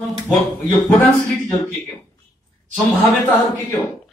यो पोटेन्सिलिटिजहरू के के हो सम्भाव्यताहरू के के हो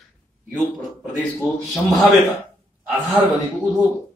यो प्र- प्रदेशको सम्भाव्यता आधार भनेको उद्योग हो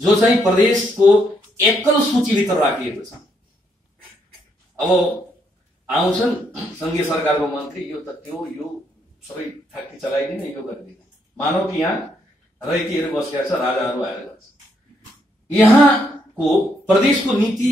जो चाहिँ प्रदेशको एकल सूचीभित्र राखिएको छ। अब आउँछन् सङ्घीय सरकारको मन्त्री यो त त्यो यो सबै फ्याक्ट्री चलाइदिने यो गरिदिने। मानव कि यहाँ रैतीहरू बसेका छ राजाहरू आएर गर्छ। यहाँको प्रदेशको नीति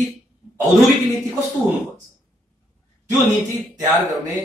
औद्योगिक नीति कस्तो हुनुपर्छ? त्यो नीति तयार गर्ने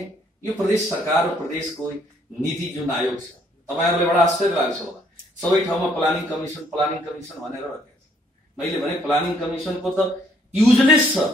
यो प्रदेश सरकार र प्रदेशको नीति जुन आयोग छ तपाईँहरूलाई बडा आश्चर्य लाग्छ होला सबै ठाउँमा प्लानिङ कमिसन प्लानिङ कमिसन भनेर राखेको छ मैले भने प्लानिङ कमिसनको त युजलेस छ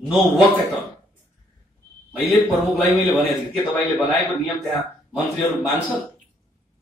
नो वर्क एट अल मैले प्रमुखलाई मैले भनेको थिएँ के तपाईँले बनाएको नियम त्यहाँ मन्त्रीहरू मान्छन्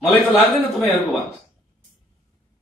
मलाई त लाग्दैन तपाईँहरूको मान्छ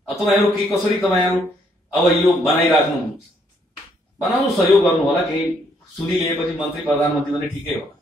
तपाईँहरू के कसरी तपाईँहरू अब यो बनाइराख्नुहुन्छ बनाउनु सहयोग गर्नु होला केही सुनिलिएपछि मन्त्री प्रधानमन्त्री भने ठिकै होला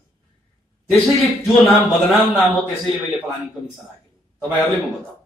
त्यसैले त्यो नाम बदनाम नाम हो त्यसैले मैले प्लानिङ कमिसन राखेको तपाईँहरूले म बताऊ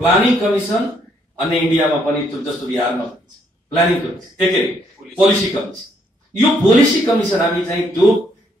प्लानिङ कमिसन अन्य इन्डियामा पनि जस्तो बिहारमा पनि छ प्लानिङ कमिसन के के पोलिसी कमिसन यो पोलिसी कमिसन हामी चाहिँ त्यो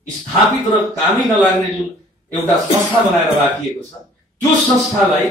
स्थापित र कामै नलाग्ने जुन एउटा संस्था बनाएर राखिएको छ त्यो संस्थालाई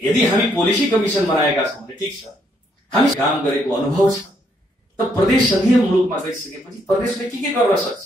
यदि हामी पोलिसी कमिसन बनाएका छौँ भने ठिक छ। हामी काम गरेको अनुभव छ। त प्रदेश सङ्घीय मुलुकमा गइसकेपछि प्रदेशले के के गर्न सक्छ?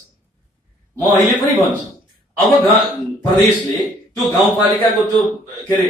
म अहिले पनि भन्छु अब प्रदेशले त्यो गाउँपालिकाको त्यो के अरे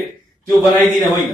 त्यो बनाइदिने होइन।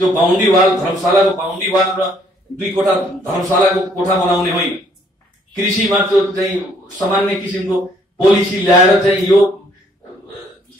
त्यो बााउन्ड्री वाल धर्मशालाको बााउन्ड्री वाल र दुई कोठा धर्मशालाको कोठा बनाउने होइन। कृषिमा त्यो चाहिँ सामान्य किसिमको पोलिसी ल्याएर चाहिँ यो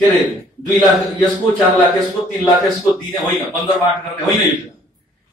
के अरे दुई लाख यसको चार लाख यसको तिन लाख यसको दिने होइन बन्दरबाट गर्ने होइन योजना।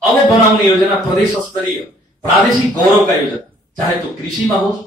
अब बनाउने योजना प्रदेश स्तरीय। प्रादेशिक गौरवका योजना चाहे त्यो कृषिमा होस्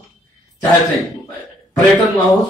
चाहे चाहिँ पर्यटनमा होस्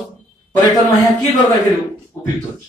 पर्यटनमा यहाँ के गर्दाखेरि उपयुक्त हुन्छ?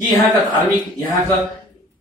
कि यहाँका धार्मिक यहाँका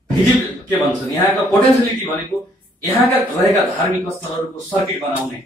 भिजिट के भन्छन् यहाँका पोटेन्सियलिटी भनेको यहाँका रहेका धार्मिक स्थलहरूको सर्किट बनाउने।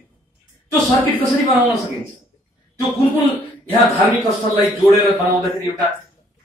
त्यो सर्किट कसरी बनाउन सकिन्छ? त्यो कुन कुन यहाँ धार्मिक स्थललाई जोडेर बनाउँदाखेरि एउटा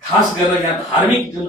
खास गरेर यहाँ धार्मिक जुन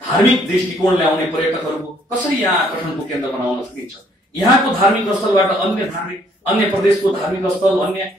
धार्मिक दृष्टिकोण ल्याउने पर्यटकहरूको कसरी यहाँ आकर्षणको केन्द्र बनाउन सकिन्छ? यहाँको धार्मिक स्थलबाट अन्य धार्मिक अन्य प्रदेशको धार्मिक स्थल अन्य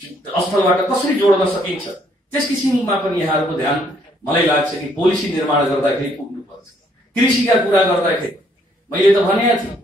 स्थलबाट कसरी जोड्न सकिन्छ? त्यस किसिममा पनि यहाँहरूको ध्यान मलाई लाग्छ कि पोलिसी निर्माण गर्दाखेरि पुग्नुपर्छ। कृषिका कुरा गर्दाखेरि मैले त भनेको थिएँ